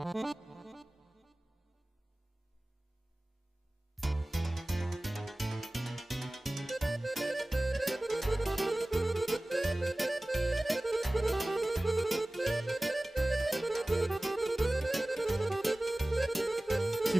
Și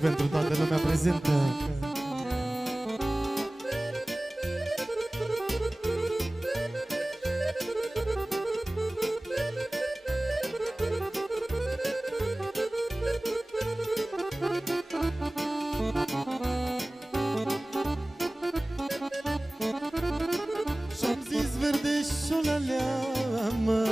pentru toată lumea prezentă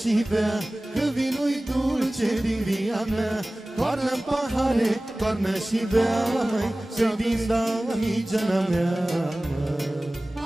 și bea Că vinul dulce din via mea Toarnă pahare, toarnă și bea Mai și din damigena mea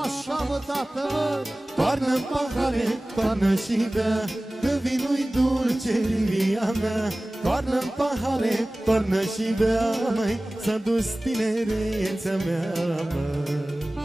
Așa mă, tată, mă! Toarnă pahare, toarnă și bea Că vinul dulce din via mea Toarnă pahare, toarnă și bea Mai s-a dus tinerețea mea mă.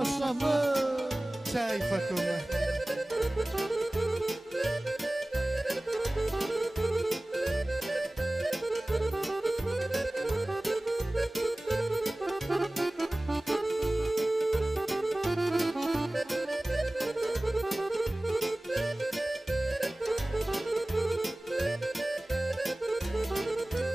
Așa mă! Ce-ai făcut, mă?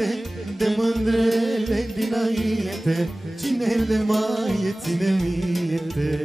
Aminte De mândrele dinainte. Cine le mai ține minte.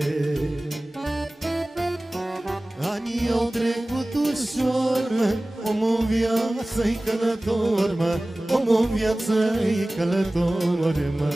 Anii au trecut ușor, mă. Omul viață-i călător, mă. Omul viață-i călător, mă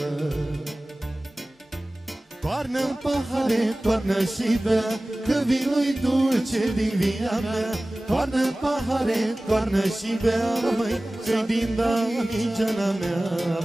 Toarnă-n pahare, toarnă și bea Că vinul-i dulce din via mea. Toarnă-n pahare, toarnă și bea Măi, că din damigena mea,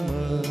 mă.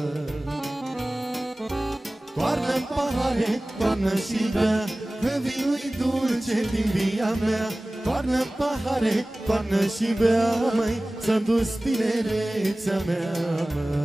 Toarnă-n pahare, toarnă și bea Că vinul-i dulce din via mea. Toarnă-n pahare, toarnă și bea Măi, s-a dus tinerețea mea, mă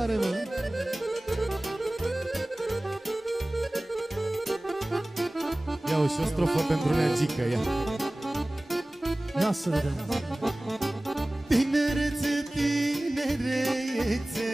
mai frățioare, mă! Ia o și o strofă pentru neagică, ia. Ia să vedem! Tinerețe, tinerețe.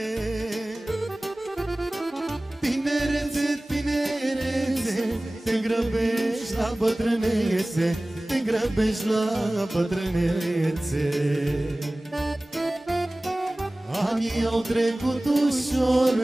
Tinerețe, tinerețe. Te grăbești la bătrânețe. Te grăbești la bătrânețe Anii au trecut ușor,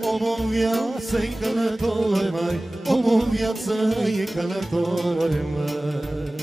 mă Omul în viață-i călător, măi. Omul în viață-i călător, măi.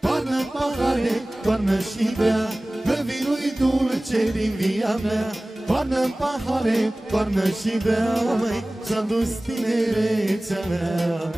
Toarnă pahare, toarnă și bea Că vinul-i dulce din via mea. Toarnă pahare, toarnă și bea Măi, s-a dus tinerețea mea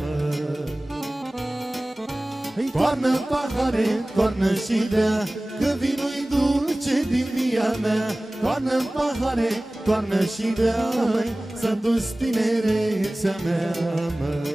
mă. Toarnă pahare, toarnă și bea Că vinul-i dulce din via mea Toarnă pahare, toarnă și bea Măi, s-a dus tinerețea mea mă.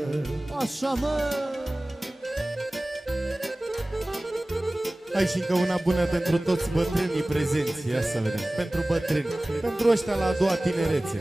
Așa, mă! Hai și încă una bună pentru toți bătrânii prezenți Ia să vedem, pentru bătrâni Pentru ăștia la a doua tinerețe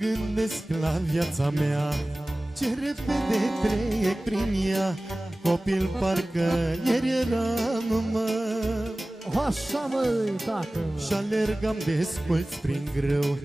gândesc la viața mea. Ce repede trec prin ea. Copil parcă ieri eram, mă. Așa, măi, tată! și alergam desculți prin greu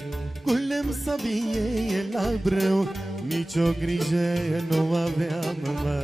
Cu lemn sabie la brâu. Nici o grijă nu aveam, mă.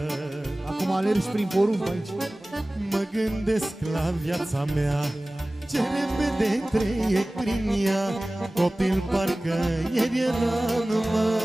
Acum alergi prin porumb aici. Mă gândesc la viața mea Ce repede trăiesc prin ea Copil parcă ieri eram, mă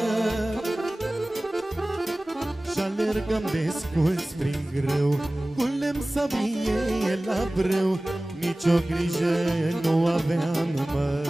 Și alergăm desculți prin grâu Cu lemn sabie la brâu Nici o grijă nu aveam, mă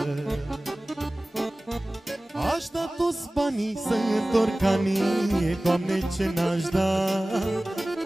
Aș da toți banii să întorc anii Doamne, ce n-aș da?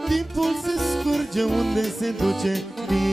Timpul se scurge unde se duce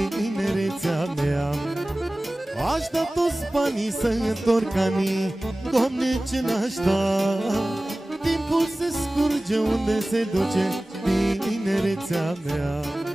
tinerețea mea. Aș da toți banii să întorc anii Doamne, ce n-aș da? Timpul se scurge unde se duce tinerețea mea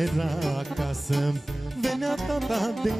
era acasă. Venea tata de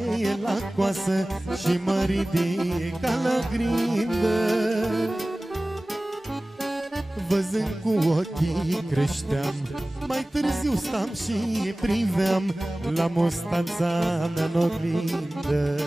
la coasă Și mă ridica la grindă. Văzând cu ochii creșteam Mai târziu stam și priveam La mustanța mea în oglindă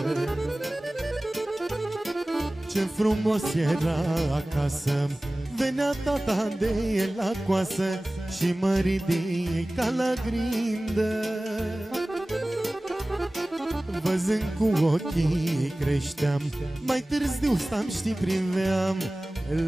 Ce frumos era acasă Venea tata de la coasă Și mă ridica la grindă. Văzând cu ochii creșteam Mai târziu stam și priveam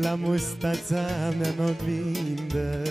La mustața mea în oglindă.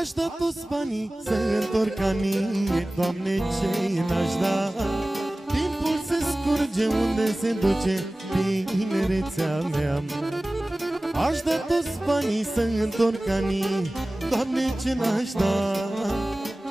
Aș da toți banii să întorc anii Doamne, ce n-aș da? Timpul se scurge unde se duce tinerețea mea. Aș da toți banii să întorc anii. Doamne, ce n-aș da?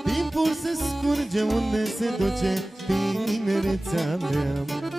Timpul se scurge unde se duce tinerețea mea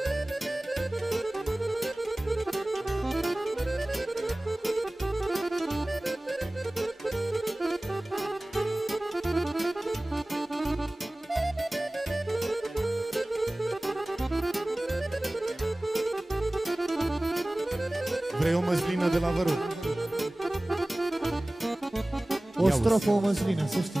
Ia strofă, o măslină, să știi.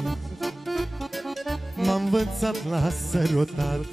M-am învățat la sărutat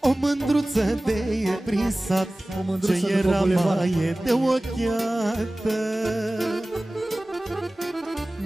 O mândruță de prin sat O mândruță Ce după era bulevard. mai de ochiată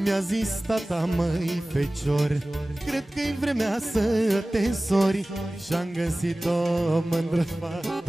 Mi-a zis tata, măi, fecior Cred că-i vremea să te însori Și-am găsit o mândră fată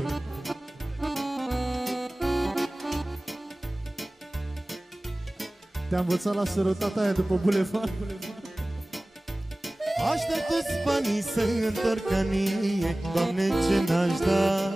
Te-a învățat la sărătata aia după bulevard. Aș da toți banii să întorc anii Doamne, ce n-aș da?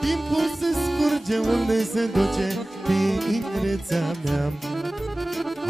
Timpul se scurge unde se duce? Tinerețea mea.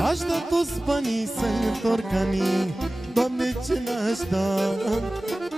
Aș da toți banii să întorc anii Doamne, ce n-aș da?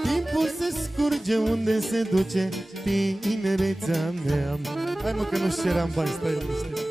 Timpul se scurge unde se duce? Tinerețea mea. Hai mă că nu șeram bani, stai liniște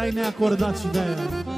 Erai neacordat și de-aia. Ia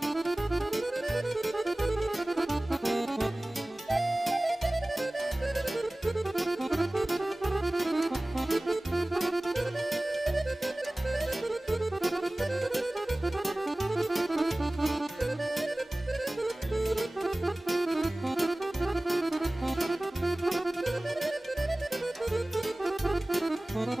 să vedem.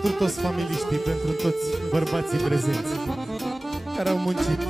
Pentru toți familiștii, pentru toți bărbații prezenți. care au muncit.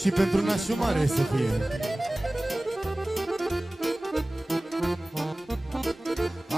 Și pentru nașul mare să fie.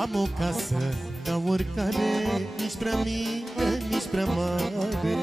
Am o casă ca oricare, nici prea mică, nici prea mare.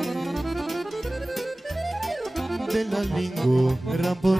De la Lingu am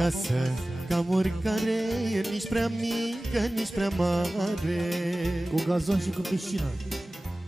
Am o casă ca oricare, nici prea mică, nici prea mare. Cu gazon și cu piscină.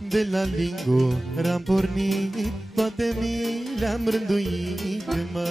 De la Lingu am pornit, toate mi le-am rânduit, mă.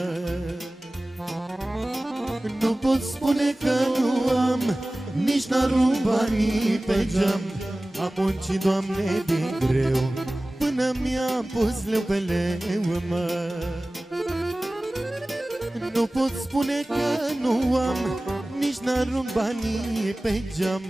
Pe geam.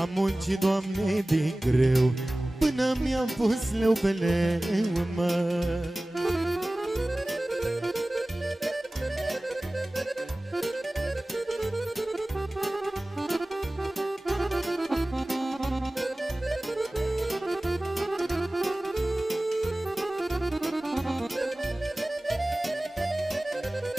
Am muncit, Doamne, din greu, Până mi-am pus leu pe leu, mă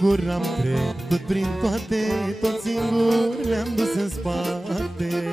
Singur am trecut prin toate Tot singur le-am dus în spate.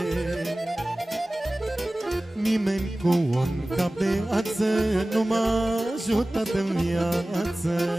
Nimeni cu un cap de ață Nu m-a ajutat în viață.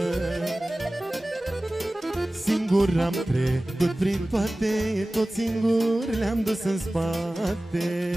Singur am trecut prin toate Tot singur le-am dus în spate.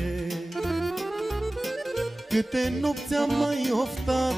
Câte nopți am mai oftat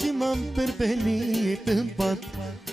Și m-am perpelit în pat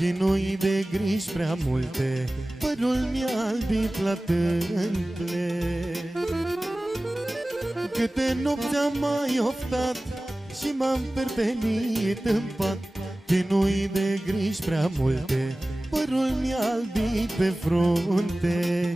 Chinui de griji prea multe Părul mi-a albit la tâmple Câte nopți am mai oftat Și m-am perpelit în pat. Chinui de griji prea multe Părul mi-a albit pe frunte.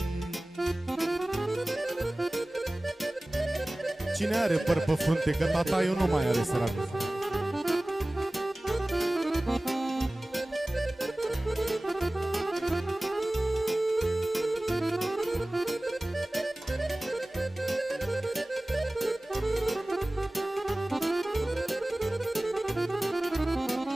Cine are păr pe frunte? Că tata eu nu mai are săracul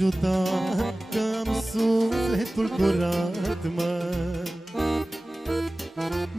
m-a ajutat Că am sufletul curat, mă.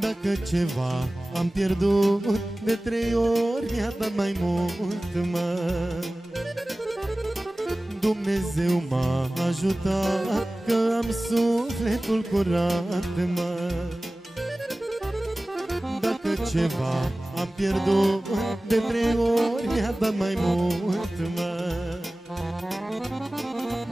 Dacă ceva am pierdut De trei ori mi-a dat mai mult, mă. Dumnezeu m-a ajutat Că am sufletul curat, mă. Dacă ceva am pierdut De trei ori mi-a dat mai mult,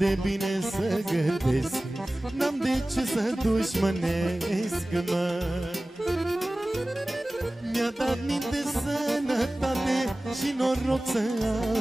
de bine să gătesc. N-am de ce să dușmănesc, mă. Mi-a dat minte, sănătate și noroc să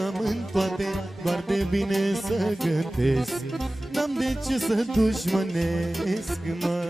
am în toate. Doar de bine să gătesc. N-am de ce să dușmănesc, mă.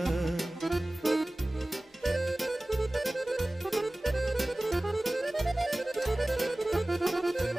Ține-i,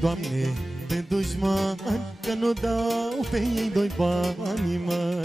Doamne, pe dușman Că nu dau pe ei doi bani, mă.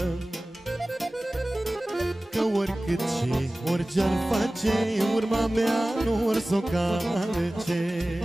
Că oricât și orice ar face Urma mea nu or s-o calce.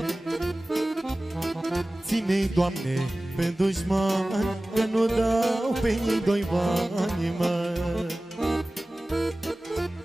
Ține-i, Doamne, pe dușman Că nu dau pe ei doi bani, mă.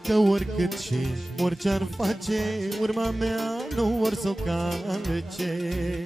Că oricât și orice ar face Urma mea nu vor să o calce. Ei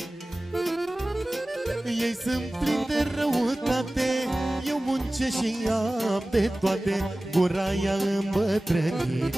sunt plini de răutate Eu muncesc și am de toate. Gura ea îmbătrânit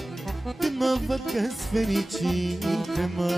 Când mă văd că-s fericită, mă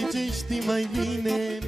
zice știi mai bine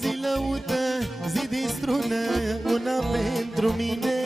Zi lăudă, zi distrună, una pentru mine.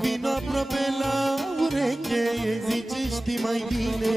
Vino aproape la ureche, zice știi mai bine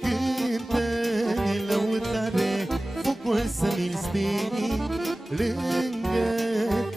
Cântă-ne lăutare, focul să mi-l stii Lângă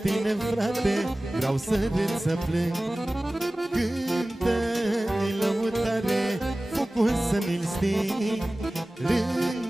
tine, frate, vreau să râd, să plâng. Cântă-ne lăutare, focul să mi-l stii Lângă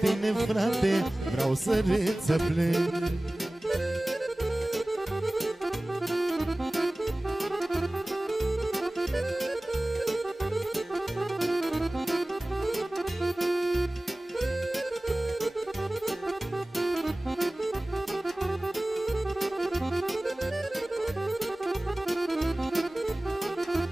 tine, frate, vreau să râd,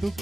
când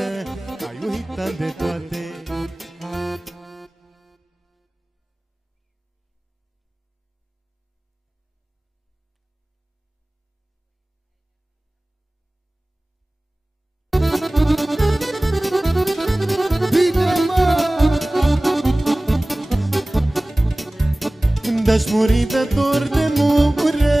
Când aș muri de dor de mure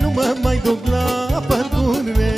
Nu mă mai duc la pădure.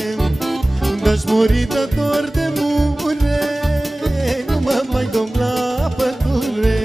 Când aș muri de dor de mure Nu mă mai duc la pădure.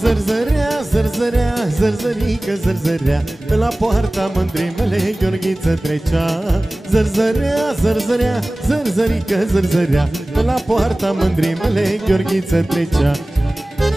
Zărzărea, zărzărea, zărzărică, zărzărea Pe la poarta mândrii mele Gheorghiță trecea. Zărzărea, zărzărea, zărzărică, zărzărea Pe la poarta mândrii mele Gheorghiță trecea.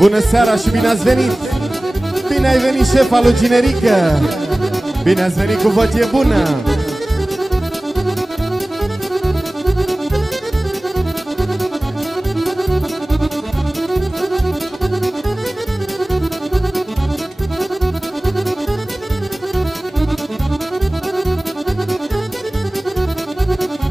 Bună seara și bine ați venit! Bine ai venit, șefa lui Ginerică! Bine ați venit cu voce bună!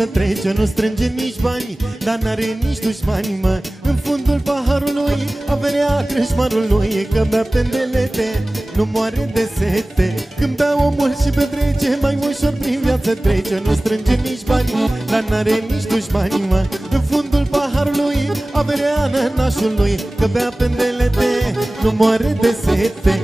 Mai ușor prin viață trece Nu strânge nici bani Dar n-are nici dușmani, mă. În fundul paharului Averea creșmarului Că bea pendelete Nu moare de sete. Când bea omul și petrece Mai ușor prin viață trece Nu strânge nici bani Dar n-are nici dușmani mă. În fundul paharului Averea nănașului Că bea pendelete Nu moare de sete. Ia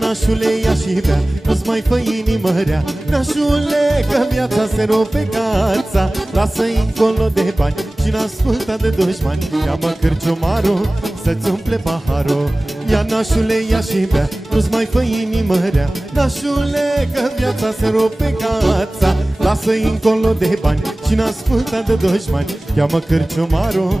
nașule, ia și bea Nu-ți mai fă inimă rea. Nașule, că viața se rupe cața Lasă-i încolo de bani Și n-asculta de dușmani. Ia-mă cârciumarul Să-ți umple paharul. Ia nașule, ia și bea Nu-ți mai fă inimă rea. Nașule, că viața se rupe cața Lasă-i încolo de bani Și n-asculta de dușmani. Ia-mă cârciumarul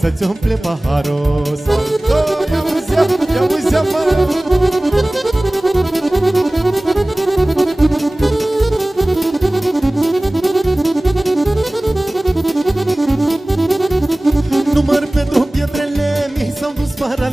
Să-ți umple paharul. Salto, ia muzea,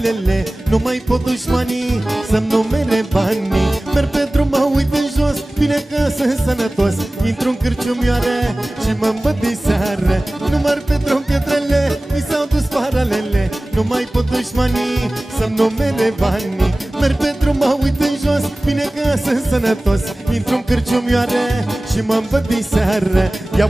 dus paralele Nu mai pot dușmanii să-mi numere banii. Merg pe drum, mă uit în jos, bine că sunt sănătos. Intru în cârciumioare și mă îmbăt de seară. Număr pe drum pietrele mi s-au dus paralele. Nu mai pot dușmanii să-mi numere banii Merg pe drum, mă uit în jos, bine că sunt sănătos Intru în cârciumioare și mă îmbăt de seară. Ia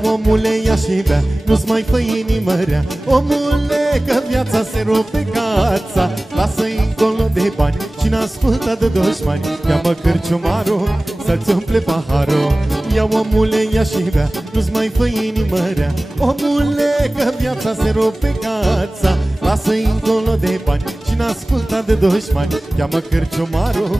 omule, ia și bea, nu-ți mai fă inimă rea. Omule, că viața se rupe cața Lasă-i încolo de bani și n-asculta de dușmani Ia-mă cârciumarul să-ți umple paharul. Ia omule, ia și bea, nu-ți mai fă inimă rea. Omule, că viața se rupe cața Lasă-i încolo de bani. Și n-asculta de dușmani Ia-mă cârciumarul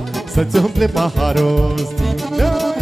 să-ți umple paharul. Stingă,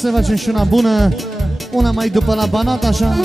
să facem și una bună Una mai după la banat așa.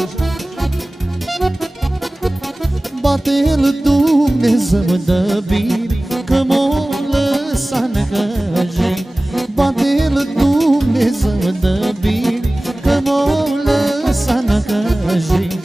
Bate-l Dumnezeu de bine Că m-o lăsa necăjei Bate-l Dumnezeu de bine Că m-o lăsa necăjei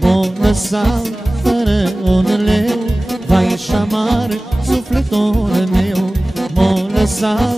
M-o lăsa fără un leu Vai și șamar sufletul meu. M-o lăsa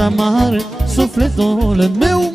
amar sufletul meu,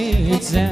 Eu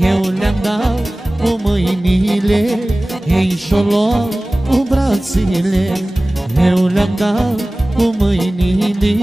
Reolanda, o mãe Ei, șolor, o brațile Eu le-am dat cu mâinile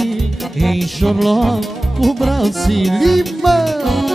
Ei, șolor, cu!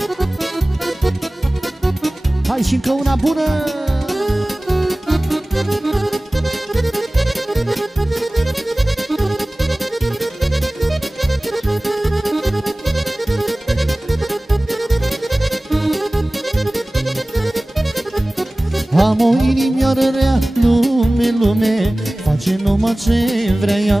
ce vrea ea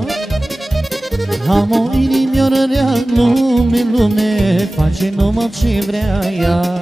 Am o inimioară rea, lume, lume Face numai ce vrea. Ea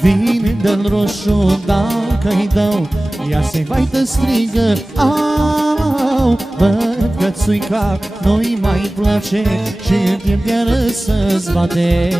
Vine de roșu, dacă-i dau Ea se vaită strigă. Au, văd că țuica nu-i mai place Și în timp iară să-ți bate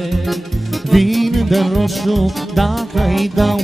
Vin de roșu, dacă-i dau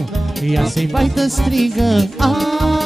Ea se vaită strigă. Au,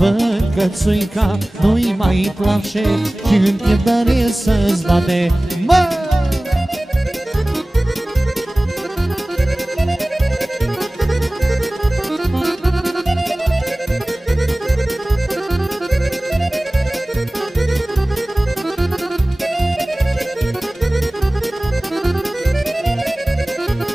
Păcățuica nu-i mai place Și întrebare să-ți bate Măi!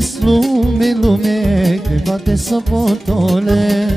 Somnilesc lume, lume Când bate săpotole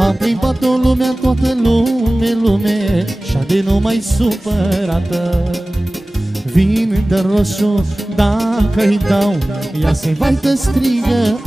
Am plimbat o lumea, toată lume, lume Și de nu mai supărată. Vin de roșu, dacă-i dau Ea se vaită strigă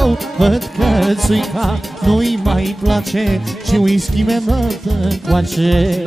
Au, văd că țuica nu-i mai place Și whisky mi-a dat încoace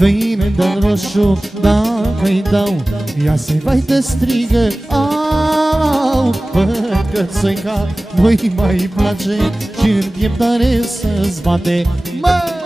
Vin de roșu, dacă-i dau Ea se vaită strigă Au, văd că țuica nu-i mai place Și în pieptare să-ți bate Mă!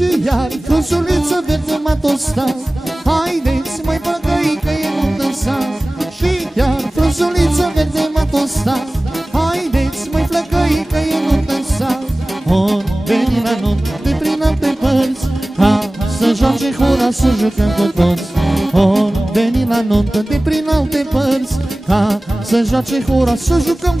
já te cura, sujo cão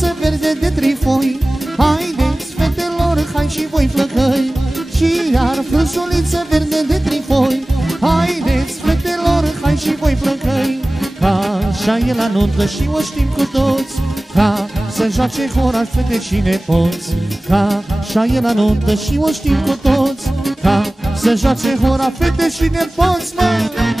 să joace hora fete și nepoți Ca așa e la nuntă și o știm cu toți Ca să joace hora fete și nepoți, mă!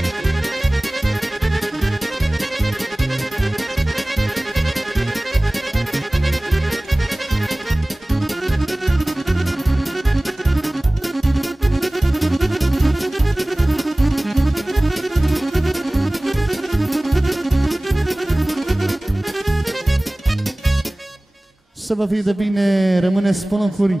Vă fie de bine, rămâneți pe locuri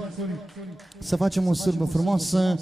Să facem o sârbă frumoasă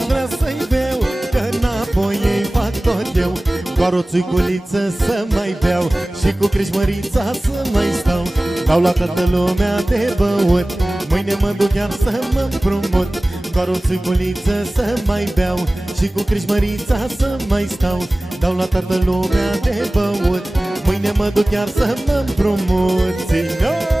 Doar o țuiculiță să mai beau Și cu crișmărița să mai stau. Dau la toată lumea de băut Mâine mă duc chiar să mă împrumut. Doar o țiculiță să mai beau Și cu crișmărița să mai stau. Dau la toată lumea de băut Mâine mă duc chiar să mă împrumut. Țină,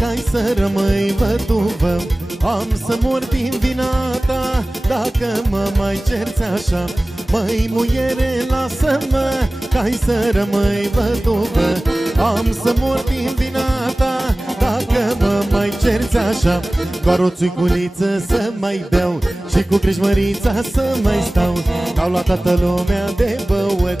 să mor din vina ta Dacă mă mai cerți așa. Măi muiere, lasă-mă Ca-i să rămâi văduvă Am să mor din vina ta Dacă mă mai cerți așa. Doar o țuiculiță să mai beau Și cu crișmărița să mai stau. Dau la toată lumea de băut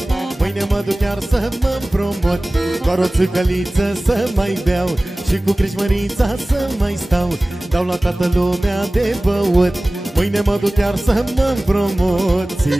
Mâine mă duc chiar să mă împrumut Doar o țuicăliță să mai beau Și cu crișmărița să mai stau. Dau la toată lumea de băut Mâine mă duc chiar să mă împrumut. Țină,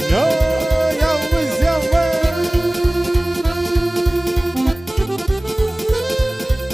ia uzi, ia mă!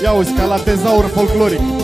Ia uzi, ca la tezaur folcloric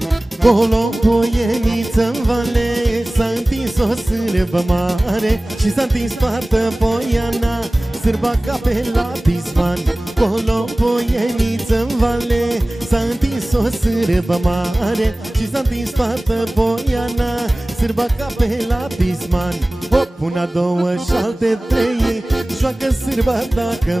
Colo poieniță-n vale S-a întins o sârbă mare Și s-a întins toată poiana Sârba ca pe la pisman Colo poieniță-n vale S-a întins o sârbă mare Și s-a întins toată poiana Sârba ca pe la pisman Hop, una, două și alte trei. Joacă sârba dacă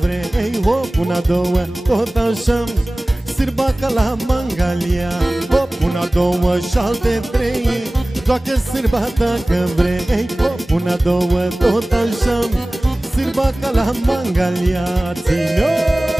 vrei. O, una, două, tot așa. Sârba ca la Mangalia. O, una, două și alte trei Joacă sârba dacă vrei. O, una, două, tot așa. Sârba ca la Mangalia Ține-o!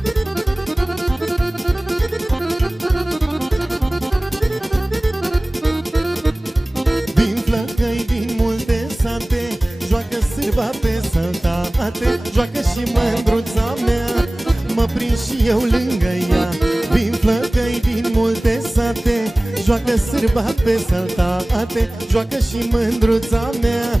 Joacă sârba pe săltate Joacă și mândruța mea.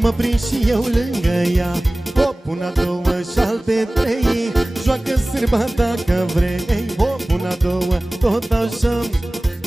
Mă prind și eu lângă ea. Hop, una, două și alte trei. Joacă sârba dacă vrei. Hop, una, două, tot așa.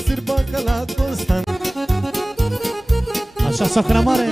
Sârba ca la Constant Așa, sacra mare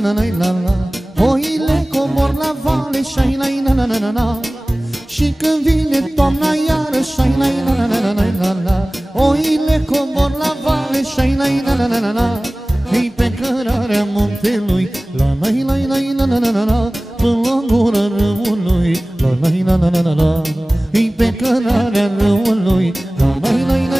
na na na na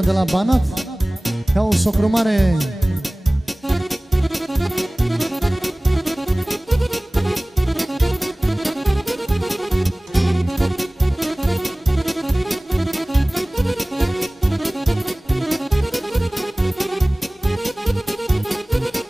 de la Banat Ca o socru mare.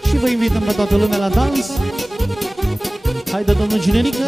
Și vă invităm pe toată lumea la dans. Haide domnul Generică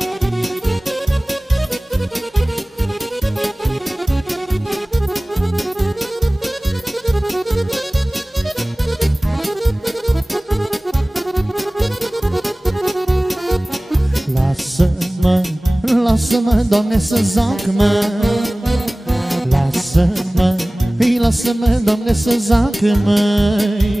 măi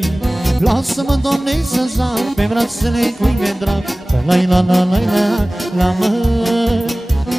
Lasă-mă, Doamne, să zac Pe brațele cui mi-e drag. La la la la la la mă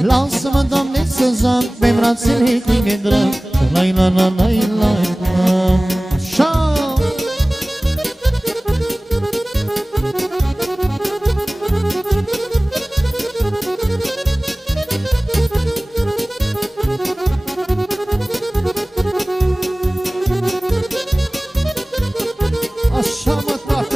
Lasă-mă, Doamne, să zac Pe brațele cui mi-e drag. La la la la la la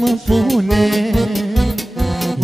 mă pune.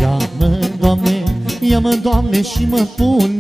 Ia-mă, Doamne, ia-mă, Doamne și mă pune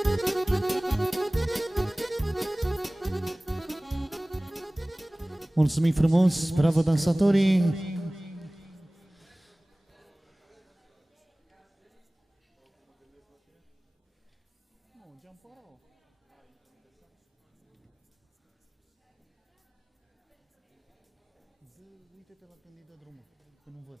Uite-te la când îi dă drumul, că nu văd.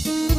Și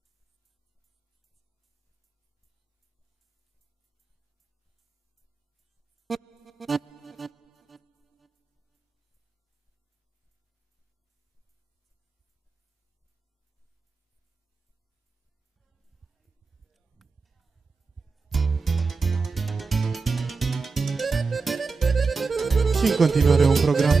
în continuare un program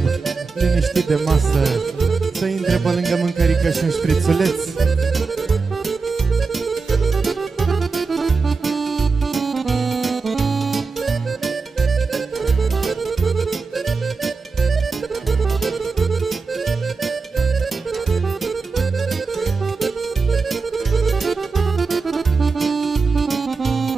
liniștit de masă. Să intre pe lângă mâncărică și un șprițuleț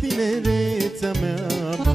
tinerețea mea, mă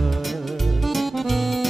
Mă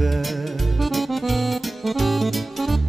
casă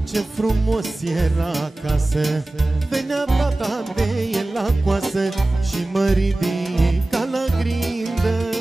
Ce frumos era acasă. Venea tata de la coasă Și mă ridica la grindă.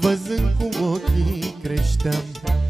Văzând cum ochii creșteam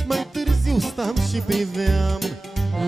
Mai târziu stam și priveam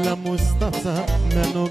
La mustața mea în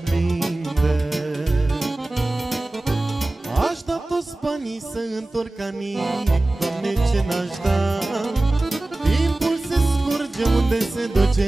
Aș da toți banii să întorc anii Doamne, ce n-aș da merge unde se duce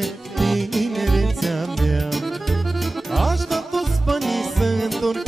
tinerețea mea. Aș da toți banii să întorc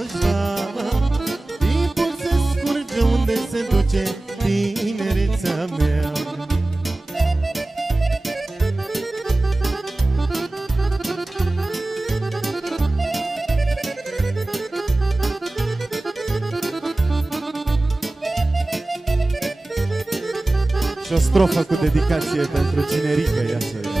strofă cu dedicație pentru cinerică, ia să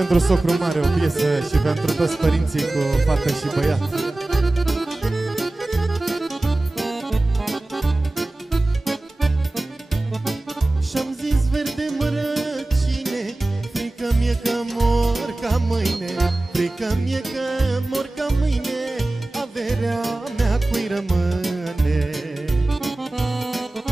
pentru socru mare o piesă și pentru toți părinții cu fată și băiat.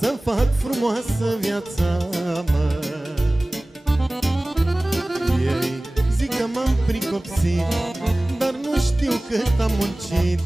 Să fac frumoasă viața mă. Ei zic că m-am pricopsit Dar nu știu cât am muncit.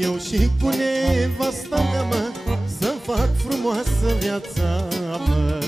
Eu și cu nevasta mea mă Să fac frumoasă viața mă.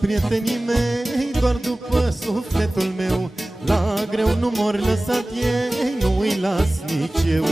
Prietenii mei Doar după sufletul meu. La greu nu mor lăsat ei Nu îi las nici eu.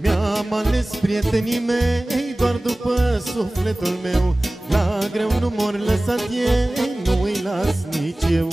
Mi-am ales prietenii mei Doar după sufletul meu. La greu nu mor lăsat ei Nu îi las nici eu.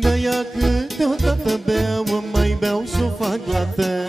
De-aia câteodată beau Mai beau și-o fac lată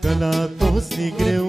Că la toți e greu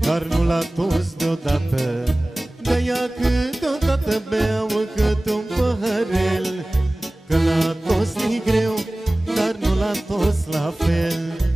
Dar nu la toți deodată De-aia câteodată beau cât un păhărel Că la toți e greu Dar nu la toți la fel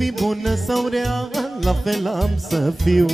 fi bună sau rea La fel am să fiu.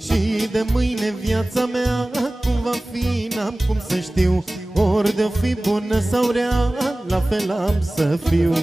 Și de mâine viața mea Cum va fi, n-am cum să știu. Ori de-o fi bună sau rea La fel am să fiu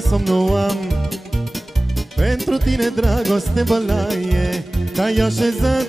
și noaptea somn nu am. Pentru tine dragoste bălaie Te-ai așezat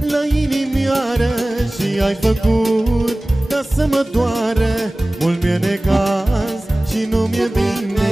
la inimioară Și ai făcut ca să mă doară. Mult mi-e necaz și nu mi-e bine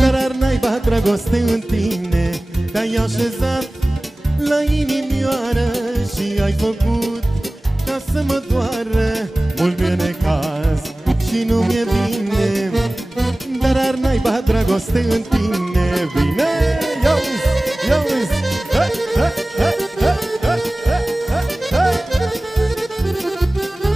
Dar ar naiba dragoste în tine Te-ai așezat la inimioară Și ai făcut ca să mă doară. Mult mi-e necaz și nu mi-e bine Dar ar naiba dragoste în tine Vine,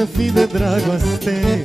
să fii de dragoste.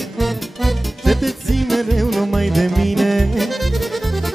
Ce te ții mereu numai de mine.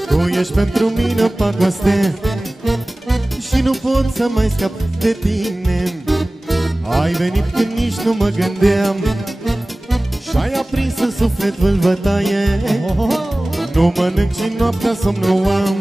Tu ești pentru mine o pagoste. Și nu pot să mai scap de tine. Ai venit când nici nu mă gândeam. Și-ai aprins în suflet vâlvătaie Nu mănânc și noaptea somn nu am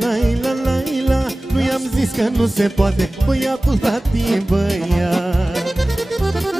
la la la la la Nu i-am zis că nu se poate, băiatul tati, băiat.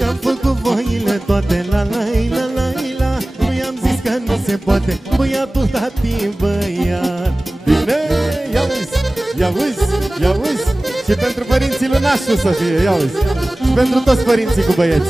I-am făcut voile toate, la la la la la Nu i-am zis că nu se poate, băiatul tati, băiat. Bine, ia uzi, ia uzi, ia uzi. Și pentru părinții lui Nașu să fie, ia uzi. Și pentru toți părinții cu băieți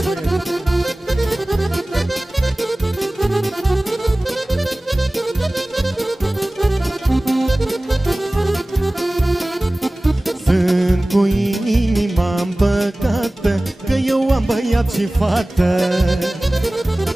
și fată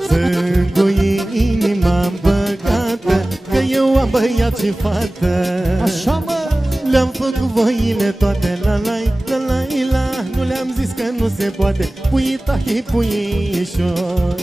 Sunt cu inima împăcată Că eu am băiat și fată. Așa mă. Le-am făcut voile toate la la la la la. Nu le-am zis că nu se poate Pui tahi puișor.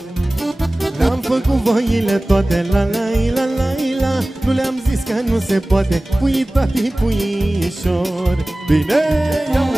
Le-am făcut voile toate la la la la la. Nu le-am zis că nu se poate Pui tahi puișor. Bine, ia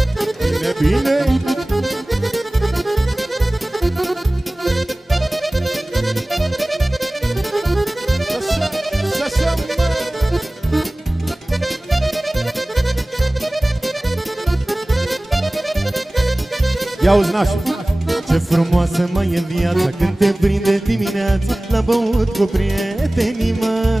cu prietenii mă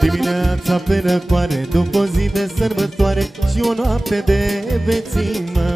Dimineața pe răcoare După o zi de sărbătoare Și o noapte de vețimă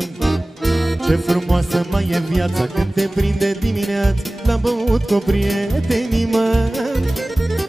Ce frumoasă mai e viața Când te prinde dimineața La băut cu prietenii mă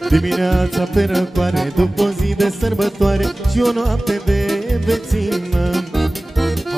Dimineața pe răcoare După o zi de sărbătoare Și o noapte de vețimă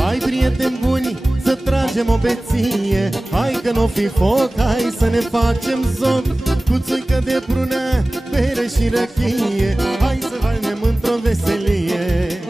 Hai, prieteni buni, să tragem o beție Hai că n-o fi foc, hai să ne facem zoc Cu țuică de prună, bere și răchie. Hai să facem într-o veselie.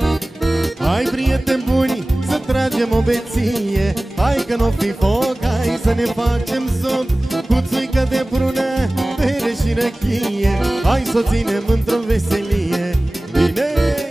Hai, prieteni buni, să tragem o beție. Hai că n-o fi foc, hai să ne facem zoc Cu țuică de prună, bere și răchie. Hai să o ținem într-o veselie. Bine,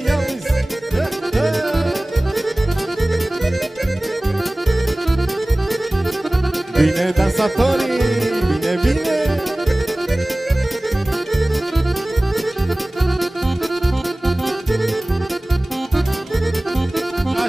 ia uzi! Da, da. Bine, dansatorii,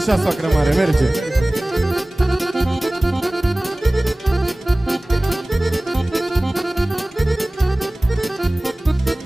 Așa, soacră mare, merge.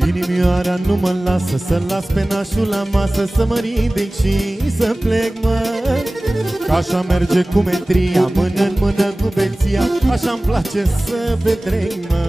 Inimioara nu mă lasă să las pe nașul la masă Să mă ridic și să plec, mă. Că așa merge cu metria, mână în mână cu beția Așa-mi place să petrec, mă.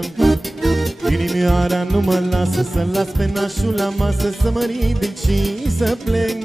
Inimioara nu mă lasă să las pe nașul la masă Să mă ridic și să plec, mă. Că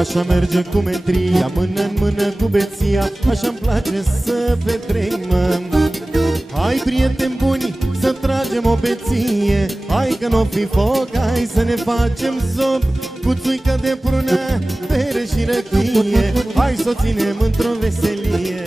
Așa merge cu metria, mână în mână cu beția Așa-mi place să petrec, mă Hai, prieteni buni, să tragem o beție Hai că n-o fi foc, hai să ne facem sop Cu țuică de prună, bere și răchie Hai să o ținem într-o veselie.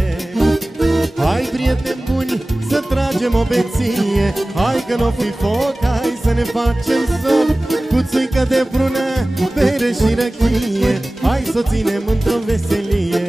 Hai, prieteni buni, să tragem o beție Hai că n-o fi foc, hai să ne facem sop Cu țuică de prună, bere și răchie. Hai să o ținem într-o veselie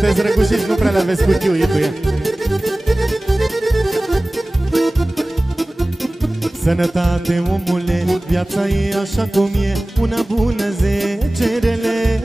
Sunteți răgușiți, nu prea le aveți cu chiuituie Sănătate, omule, viața e așa cum e Una bună, zece rele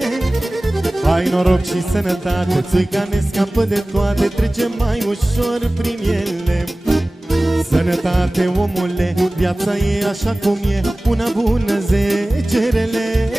Ai noroc și sănătate, țuica ne scapă de toate Trece mai ușor prin ele. Sănătate, omule, viața e așa cum e Una bună, zece rele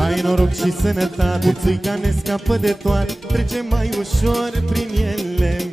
Ai noroc și sănătate, țuica ne scapă de toate Trece mai ușor prin ele.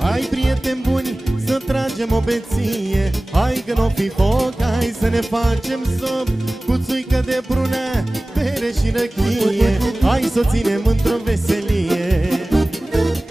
Hai, prieteni buni, să tragem o beție. Hai că n-o fi foc, hai să ne facem sop Cu țuică de brună, bere și răchie. Hai să o ținem într-o veselie.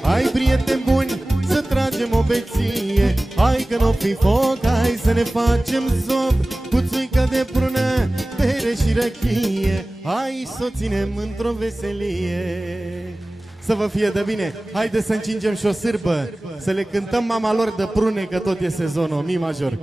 Hai, prieteni buni, să tragem o beție. Hai că n-o fi foc, hai să ne facem sop Cu țuică de brună, bere și răchie Hai să o ținem într-o veselie. Să vă fie de bine Haideți să încingem și o sârbă Să le cântăm mama lor de prune Că tot e sezonul, mi major.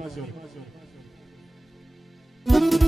Bine,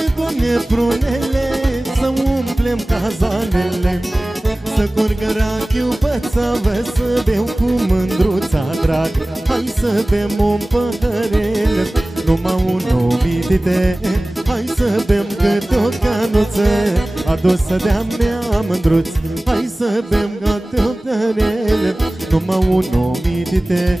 Adusă de-a mea mândruț Hai să bem câte o cărele Numai un omitite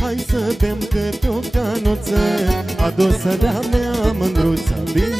Hai să bem câte o canuță Adusă de-a mea mândruță Bine!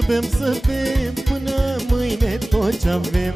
Să bem, să bem Până mâine tot ce avem.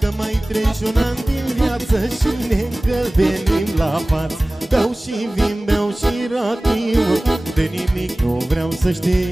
Că mai trece un an din viață Și ne încălbenim la față. Beau și vin, beau și rachiu De nimic nu vreau să știu.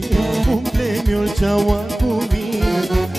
Umple-mi-o ceaua cu vin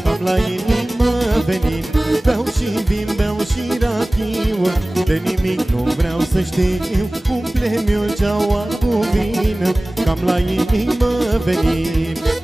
Am la inimă venit Beau și vin, beau și rachiu De nimic nu vreau să știu. Umple-mi-o ceaua cu vin Cam la inimă venit